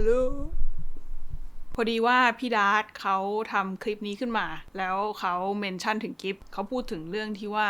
ฮัลโหลพอดีว่าพี่ดาร์ตเขาทำคลิปนี้ขึ้นมา แล้วเขาเมนชั่นถึงกิฟเขาพูดถึงเรื่องที่ว่า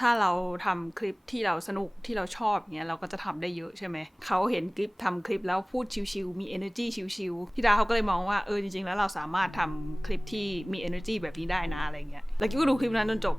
ถ้าเราทำคลิปที่เราสนุกที่เราชอบเนี้ยเราก็จะทำได้เยอะใช่ไหม เขาเห็นกิฟทำคลิปแล้วพูดชิวๆมี energy ชิวๆพี่ดาเขาก็เลยมองว่าเออจริงๆ แล้วเราสามารถทำคลิปที่มี energy แบบนี้ได้นะอะไรเงี้ย แล้วกิฟก็ดูคลิปนั้นจนจบ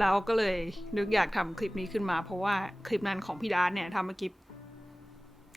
แล้วก็เลยนึกอยากทำคลิปนี้ขึ้นมา เพราะว่าคลิปนั้นของพี่ดาร์ตเนี่ยทำมากิฟ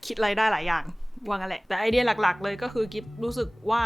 คิดอะไรได้หลายอย่าง ว่างั้นแหละ แต่ไอเดียหลักๆ เลยก็คือกิฟรู้สึกว่า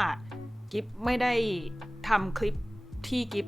กิฟไม่ได้ทำคลิปที่กิฟ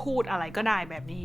พูดอะไรก็ได้แบบนี้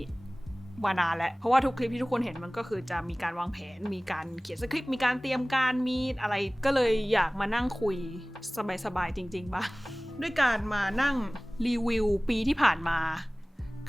มานานแล้ว เพราะว่าทุกคลิปที่ทุกคนเห็นมันก็คือจะมีการวางแผน มีการเขียนสคริปต์ มีการเตรียมการมีอะไร ก็เลยอยากมานั่งคุยสบายๆจริงๆบ้างด้วยการมานั่งรีวิวปีที่ผ่านมา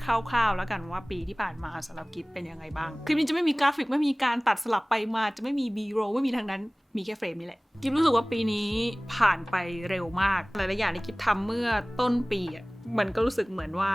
คร่าวๆแล้วกันว่าปีที่ผ่านมาสำหรับกิฟเป็นยังไงบ้าง คลิปนี้จะไม่มีกราฟิกไม่มีการตัดสลับไปมาจะไม่มีบีโรไม่มีทางนั้น มีแค่เฟรมนี่แหละ กิฟรู้สึกว่าปีนี้ผ่านไปเร็วมากหลายๆอย่างที่กิฟทำเมื่อต้นปีอะมันก็รู้สึกเหมือนว่า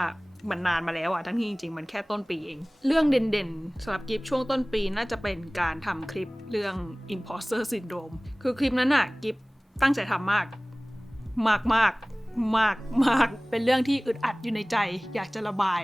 มันนานมาแล้วอะทั้งที่จริงๆ มันแค่ต้นปีเอง เรื่องเด่นๆสำหรับกิฟช่วงต้นปีน่าจะเป็นการทำคลิปเรื่อง imposter syndrome คือคลิปนั้นอะกิฟตั้งใจทำมาก มากมากมากมากเป็นเรื่องที่อึดอัดอยู่ในใจ อยากจะระบาย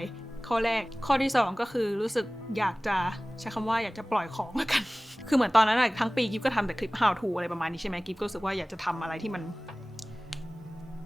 ข้อแรกข้อที่ 2 ก็คือรู้สึกอยากจะใช้คำว่าอยากจะปล่อยของแล้วกัน คือเหมือนตอนนั้นอะทั้งปีกิฟก็ทำแต่คลิป how to อะไรประมาณนี้ใช่ไหมกิฟก็รู้สึกว่าอยากจะทำอะไรที่มัน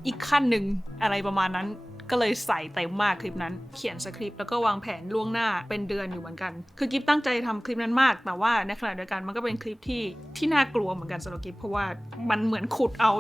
อีกขั้นหนึ่งอะไรประมาณนั้นก็เลยใส่เต็มมากคลิปนั้น เขียนสคริปต์แล้วก็วางแผนล่วงหน้าเป็นเดือนอยู่เหมือนกัน คือกิฟตั้งใจทำคลิปนั้นมาก แต่ว่าในขณะเดียวกันมันก็เป็นคลิปที่ที่น่ากลัวเหมือนกันสำหรับกิฟเพราะว่ามันเหมือนขุดเอา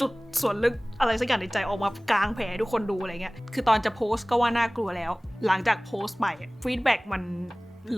จุดส่วนลึกอะไรสักอย่างในใจออกมากลางแผลให้ทุกคนดูอะไรเงี้ย คือตอนจะโพสต์ก็ว่าน่ากลัวแล้ว หลังจากโพสต์ไปฟีดแบ็กมัน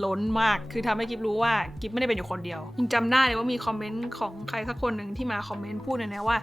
ล้นมาก คือทำให้กิฟรู้ว่ากิฟไม่ได้เป็นอยู่คนเดียวยังจำได้เลยว่ามีคอมเมนต์ของใครสักคนหนึ่งที่มาคอมเมนต์พูดในนี้ว่า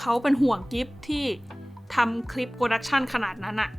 เขาเป็นห่วงกิฟที่ทำคลิปโปรดักชันขนาดนั้นอะ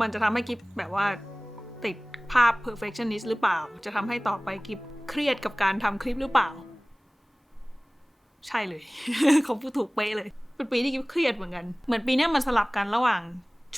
มันจะทำให้กิฟแบบว่าติดภาพ perfectionist หรือเปล่า จะทำให้ต่อไปกิฟเครียดกับการทำคลิปหรือเปล่า ใช่เลยเขาพูดถูกเป๊ะเลย เป็นปีที่กิฟเครียดเหมือนกัน เหมือนปีเนี้ยมันสลับกันระหว่าง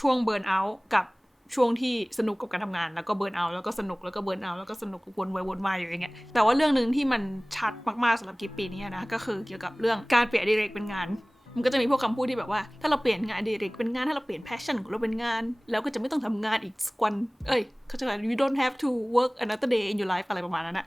ช่วงเบิร์นเอาท์กับ ช่วงที่สนุกกับการทำงาน แล้วก็เบิร์นเอาแล้วก็สนุกแล้วก็เบิร์นเอาแล้วก็สนุกวนไปวนมาอยู่อย่างเงี้ยแต่ว่าเรื่องหนึ่งที่มันชัดมากๆสำหรับกิฟปีนี้นะก็คือเกี่ยวกับเรื่องการเปลี่ยนดีเรกเป็นงานมันก็จะมีพวกคำพูดที่แบบว่า ถ้าเราเปลี่ยนงานดีเรกเป็นงานถ้าเราเปลี่ยนแพชชั่นของเราเป็นงาน แล้วก็จะไม่ต้องทำงานอีกสักวัน เอ้ยเขาจะว่า you don't have to work another day in your life อะไรประมาณนั้นอะ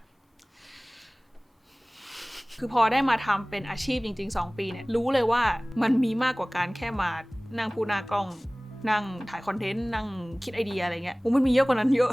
คือพอได้มาทำเป็นอาชีพจริง ๆ 2 ปีเนี่ย รู้เลยว่ามันมีมากกว่าการแค่มานั่งพูดหน้ากล้อง นั่งถ่ายคอนเทนต์นั่งคิดไอเดียอะไรเงี้ยมันมีเยอะกว่านั้นเยอะ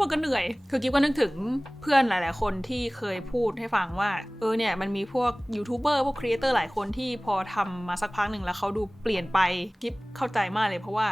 มันก็เหนื่อย คือกิ๊บก็นึกถึงเพื่อนหลาย ๆ คนที่เคยพูดให้ฟังว่า เออเนี่ยมันมีพวกยูทูบเบอร์พวกครีเอเตอร์หลายคนที่พอทำมาสักพักหนึ่งแล้วเขาดูเปลี่ยนไปกิ๊บเข้าใจมากเลยเพราะว่า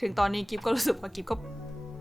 ถึงตอนนี้กิ๊บก็รู้สึกว่ากิ๊บก็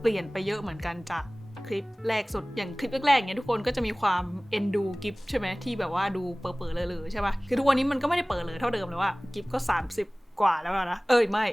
เปลี่ยนไปเยอะเหมือนกันจากคลิปแรกสุดอย่างคลิปแรกๆเนี่ยทุกคนก็จะมีความเอ็นดูกิฟใช่ไหมที่แบบว่าดูเปิดๆเลยๆใช่ป่ะคือทุกวันนี้มันก็ไม่ได้เปิดเลยเท่าเดิมแล้วว่ากิฟก็ 30 กว่าแล้วนะ เอ้ยไม่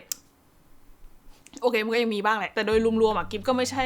โอเคมันก็ยังมีบ้างแหละ แต่โดยรวมๆอะกิฟก็ไม่ใช่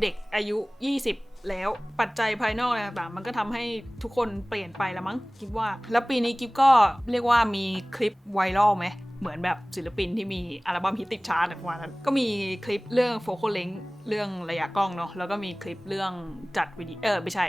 เด็กอายุ 20 แล้วปัจจัยภายนอกอะไรต่างๆ มันก็ทำให้ทุกคนเปลี่ยนไปล้วมั้งกิฟว่า แล้วปีนี้กิฟก็เรียกว่ามีคลิปไวรัลไหมเหมือนแบบศิลปินที่มีอัลบั้มฮิตติดชาร์ตประมาณนั้น ก็มีคลิปเรื่องโฟกัสเลงเรื่องระยะกล้องเนาะแล้วก็มีคลิปเรื่องจัดวิดีโอเออไม่ใช่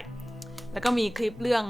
แล้วก็มีคลิปเรื่อง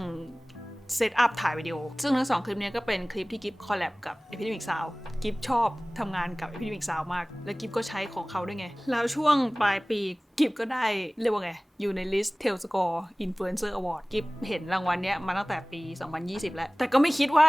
เซตอัพถ่ายวิดีโอ ซึ่งทั้งสองคลิปนี้ก็เป็นคลิปที่กิฟคอลแลบกับ Epidemic Sound กิฟชอบทำงานกับ Epidemic Sound มาก และกิฟก็ใช้ของเขาด้วยไง แล้วช่วงปลายปีกิฟก็ได้เรียกว่าไง อยู่ในลิสต์ t e l Score Influencer Award กิฟเห็นรางวัลเนี้ยมาตั้งแต่ปี 2020 แล้ว แต่ก็ไม่คิดว่า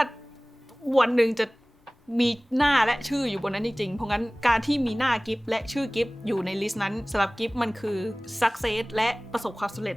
วันหนึ่งจะ มีหน้าและชื่ออยู่บนนั้นจริงๆ เพราะงั้นการที่มีหน้ากิฟและชื่อกิฟอยู่ในลิสต์นั้นสำหรับกิฟมันคือ success และประสบความสำเร็จ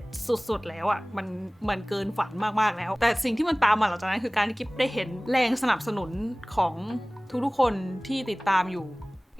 สุดๆ แล้วอะ่ะมันมันเกินฝันมากๆแล้ว แต่สิ่งที่มันตามมาหลังจากนั้นคือการที่กิฟได้เห็นแรงสนับสนุนของทุกๆคนที่ติดตามอยู่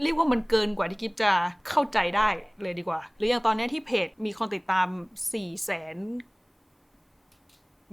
เรียกว่ามันเกินกว่าที่กิฟจะเข้าใจได้เลยดีกว่า หรืออย่างตอนนี้ที่เพจมีคนติดตาม4 0 0 0 0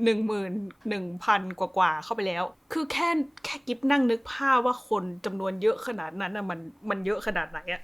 หนึ่งหมื่นหนึ่งพันกว่าๆเข้าไปแล้ว คือแค่แค่กิฟนั่งนึกภาพว่าคนจำนวนเยอะขนาดนั้นนะมันมันเยอะขนาดไหนอะ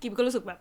กิฟก็รู้สึกแบบ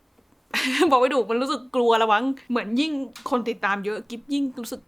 บอกไม่ถูกมันรู้สึกกลัวระวัง เหมือนยิ่งคนติดตามเยอะกิฟยิ่งรู้สึก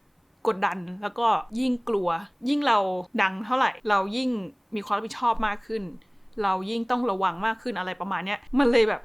กดดันแล้วก็ยิ่งกลัว ยิ่งเราดังเท่าไหร่ เรายิ่งมีความรับผิดชอบมากขึ้น เรายิ่งต้องระวังมากขึ้นอะไรประมาณเนี้ยมันเลยแบบ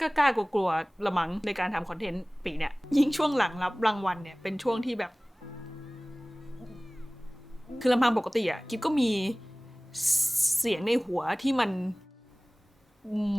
กล้ากลัวๆละมังในการทำคอนเทนต์ปีเนี่ยยิ่งช่วงหลังรับรางวัลเนี่ยเป็นช่วงที่แบบ คือลำพังปกติอะกิฟก็มีเสียงในหัวที่มัน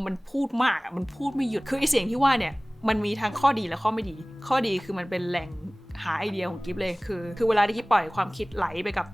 มันพูดมากอะมันพูดไม่หยุดคือไอเสียงที่ว่าเนี่ยมันมีทั้งข้อดีและข้อไม่ดี ข้อดีคือมันเป็นแหล่งหาไอเดียของกิฟเลยคือ คือเวลาที่กิฟปล่อยความคิดไหลไปกับ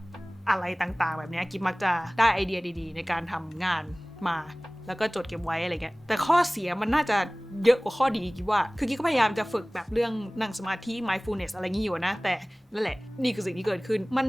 อะไรต่างๆ แบบเนี้ยกิฟมักจะได้ไอเดียดีๆ ในการทำงานมา แล้วก็จดเก็บไว้อะไรเงี้ยแต่ข้อเสียมันน่าจะเยอะกว่าข้อดีกิฟว่า คือกิฟก็พยายามจะฝึกแบบเรื่องนั่งสมาธิ mindfulness อะไรงี้อยู่นะ แต่นั่นแหละนี่คือสิ่งที่เกิดขึ้นมัน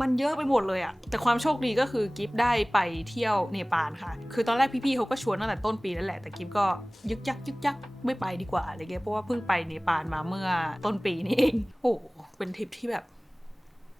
มันเยอะไปหมดเลยอะแต่ความโชคดีก็คือกิฟได้ไปเที่ยวเนปาลค่ะ คือตอนแรกพี่ๆเขาก็ชวนตั้งแต่ต้นปีนั่นแหละ แต่กิฟก็ยึกยักยึกยักไม่ไปดีกว่าอะไรเงี้ย เพราะว่าเพิ่งไปเนปาลมาเมื่อต้นปีนี่เอง โอ้ เป็นทริปที่แบบ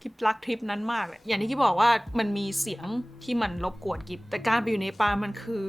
กิฟรักทริปนั้นมากเลยอย่างที่กิฟบอกว่ามันมีเสียงที่มันรบกวนกิฟแต่การไปอยู่ในปาลมันคือ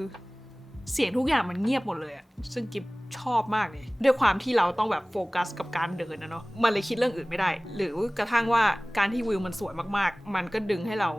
เสียงทุกอย่างมันเงียบหมดเลยอะซึ่งกิฟชอบมากเลยด้วยความที่เราต้องแบบโฟกัสกับการเดินนะเนาะมันเลยคิดเรื่องอื่นไม่ได้ หรือกระทั่งว่าการที่วิวมันสวยมากๆ มันก็ดึงให้เรา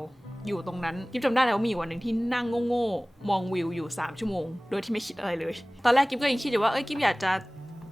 อยู่ตรงนั้นกิฟจำได้แล้วามีวันหนึ่งที่นั่งโง่ๆมองวิวอยู่ 3 ชั่วโมง โดยที่ไม่คิดอะไรเลย ตอนแรกกิฟก็ยังคิดอยู่ว่าเอ้ยกิฟอยากจะ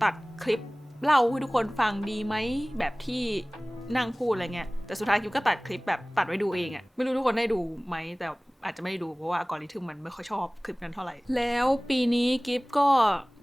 ตัดคลิปเล่าให้ทุกคนฟังดีไหมแบบที่นั่งพูดอะไรเงี้ยแต่สุดท้ายกิฟก็ตัดคลิปแบบตัดไว้ดูเองอะไม่รู้ทุกคนได้ดูไหมแต่ อาจจะไม่ได้ดูเพราะว่าอัลกอริทึมมันไม่ค่อยชอบคลิปนั้นเท่าไหร่ แล้วปีนี้กิฟก็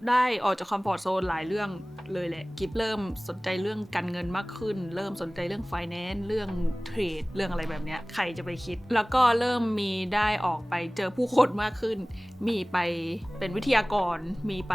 ได้ออกจากคอมฟอร์ทโซนหลายเรื่องเลยแหละ กิฟเริ่มสนใจเรื่องการเงินมากขึ้น เริ่มสนใจเรื่องไฟแนนซ์เรื่องเทรดเรื่องอะไรแบบเนี้ยใครจะไปคิด แล้วก็เริ่มมีได้ออกไปเจอผู้คนมากขึ้น มีไปเป็นวิทยากร มีไป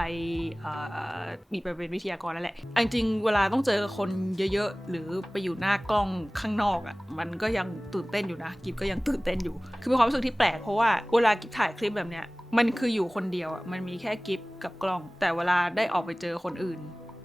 มีไปเป็นวิทยากรนั่นแหละจริงเวลาต้องเจอคนเยอะๆ หรือไปอยู่หน้ากล้องข้างนอกอะ่ะมันก็ยังตื่นเต้นอยู่นะกิฟก็ยังตื่นเต้นอยู่ คือเป็นความรู้สึกที่แปลกเพราะว่าเวลากิฟถ่ายคลิปแบบเนี้ยมันคืออยู่คนเดียวอะมันมีแค่กิฟกับกล้อง แต่เวลาได้ออกไปเจอคนอื่น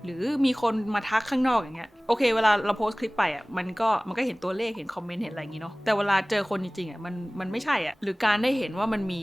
หรือมีคนมาทักข้างนอกอย่างเงี้ยโอเค เวลาเราโพสคลิปไปอะมันก็มันก็เห็นตัวเลขเห็นคอมเมนต์เห็นอะไรอย่างงี้เนาะแต่เวลาเจอคนจริงๆอะมันมันไม่ใช่อะหรือการได้เห็นว่ามันมี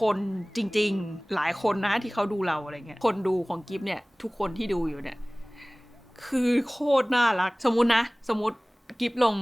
คนจริง ๆ หลายคนนะที่เขาดูเราอะไรเงี้ยคนดูของกิฟเนี่ยทุกคนที่ดูอยู่เนี่ยคือโคตรน่ารัก สมมตินะ สมมติ กิฟลง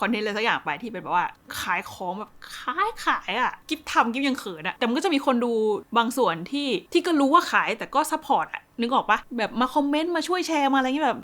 คอนเทนต์อะไรสักอย่างไปที่เป็นแบบว่า ขายของแบบขายขายอะกิฟทำกิฟยังเขินอะแต่มันก็จะมีคนดูบางส่วนที่ที่ก็รู้ว่าขายแต่ก็ซัพพอร์ตอะ นึกออกปะแบบมาคอมเมนต์มาช่วยแชร์มาอะไรเงี้ยแบบ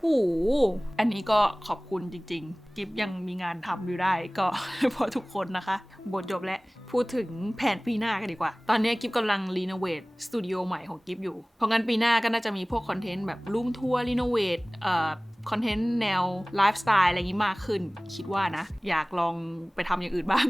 โอ้โหอันนี้ก็ขอบคุณจริง ๆ กิฟยังมีงานทำอยู่ได้ก็เพราะทุกคนนะคะ บทจบแล้วพูดถึงแผนปีหน้ากันดีกว่า ตอนนี้กิฟกำลังรีโนเวทสตูดิโอใหม่ของกิฟอยู่ เพราะงั้นปีหน้าก็น่าจะมีพวกคอนเทนต์แบบรูมทัวร์รีโนเวทเอ่อ คอนเทนต์แนวไลฟ์สไตล์อะไรอย่างนี้มากขึ้น คิดว่านะ อยากลองไปทำอย่างอื่นบ้าง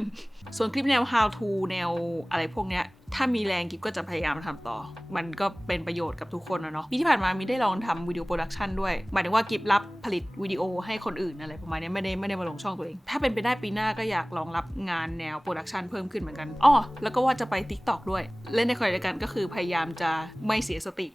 ส่วนคลิปแนว how to แนวอะไรพวกเนี้ยถ้ามีแรงกิฟก็จะพยายามทำต่อ มันก็เป็นประโยชน์กับทุกคนนะเนาะ ปีที่ผ่านมามีได้ลองทำวิดีโอโปรดักชันด้วย หมายถึงว่ากิฟรับผลิตวิดีโอให้คนอื่นอะไรประมาณนี้ไม่ได้ไม่ได้มาลงช่องตัวเอง ถ้าเป็นไปได้ปีหน้าก็อยากลองรับงานแนวโปรดักชันเพิ่มขึ้นเหมือนกันอ้อแล้วก็ว่าจะไป TikTok ด้วย เล่นในคอยเดียวกันก็คือพยายามจะไม่เสียสติ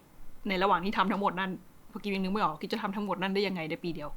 ในระหว่างที่ทำทั้งหมดนั่น พราะกิฟยังนึกไม่ออกกิฟจะทำทั้งหมดนั่นได้ยังไงในปีเดียว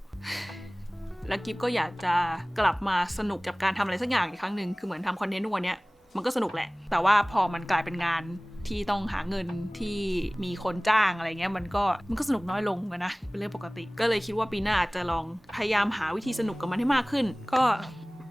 แล้วกิฟก็อยากจะกลับมาสนุกกับการทำอะไรสักอย่างอีกครั้งหนึ่งคือเหมือนทำคอนเทนต์ทุกวันเนี้ยมันก็สนุกแหละ แต่ว่าพอมันกลายเป็นงานที่ต้องหาเงินที่มีคนจ้างอะไรเงี้ยมันก็มันก็สนุกน้อยลงนะเป็นเรื่องปกติ ก็เลยคิดว่าปีหน้าอาจจะลองพยายามหาวิธีสนุกกับมันให้มากขึ้น ก็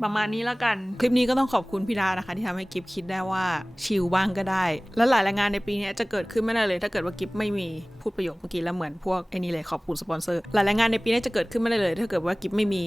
ประมาณนี้แล้วกัน คลิปนี้ก็ต้องขอบคุณพี่ดานะคะ ที่ทำให้กิฟคิดได้ว่าชิลบ้างก็ได้ แล้วหลายรายงานในปีนี้จะเกิดขึ้นไม่ได้เลย ถ้าเกิดว่ากิฟไม่มีพูดประโยคเมื่อกี้แล้วเหมือนพวกไอ้นี่เลยขอบคุณสปอนเซอร์หลายรายงานในปีนี้จะเกิดขึ้นไม่ได้เลย ถ้าเกิดว่ากิฟไม่มี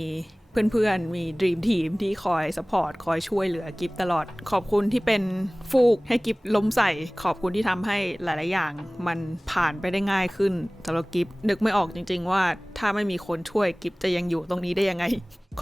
เพื่อนๆ มีดีมทีมที่คอยสปอร์ต คอยช่วยเหลือกิฟตลอด ขอบคุณที่เป็นฟูกให้กิฟล้มใส่ ขอบคุณที่ทำให้หลาย ๆ อย่าง มันผ่านไปได้ง่ายขึ้นสำหรับกิฟนึกไม่ออกจริง ๆ ว่าถ้าไม่มีคนช่วยกิฟจะยังอยู่ตรงนี้ได้ยังไง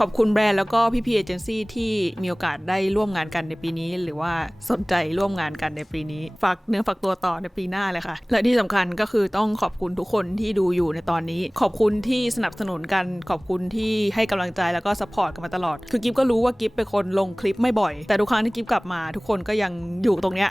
ขอบคุณแบรนด์แล้วก็พี่พีเอเจนซี่ที่มีโอกาสได้ร่วมงานกันในปีนี้ หรือว่าสนใจร่วมงานกันในปีนี้ ฝากเนื้อฝากตัวต่อในปีหน้าเลยค่ะ และที่สำคัญก็คือต้องขอบคุณทุกคนที่ดูอยู่ในตอนนี้ ขอบคุณที่สนับสนุนกันขอบคุณที่ให้กำลังใจแล้วก็สปอร์ตกันมาตลอด คือกิฟก็รู้ว่ากิฟเป็นคนลงคลิปไม่บ่อย แต่ทุกครั้งที่กิฟกลับมา ทุกคนก็ยังอยู่ตรงเนี้ย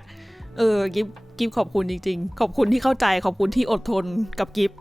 เออกิฟกิฟขอบคุณจริง ๆ ขอบคุณที่เข้าใจขอบคุณที่อดทนกับกิฟ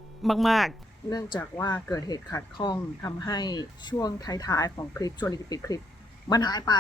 มาก ๆ เนื่องจากว่าเกิดเหตุขัดข้องทำให้ช่วงท้ายๆของคลิปช่วงลิปิดคลิป มันหายไป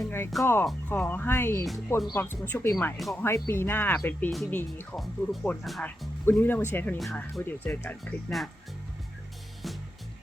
ยังไงก็ขอให้ทุกคนความสุขในช่วงปีใหม่ ขอให้ปีหน้าเป็นปีที่ดีของทุกๆคนนะคะ วันนี้เรามาแชร์เท่านี้ค่ะไว้เดี๋ยวเจอกันคลิปหน้า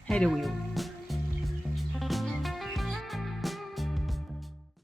ให้ดูวิว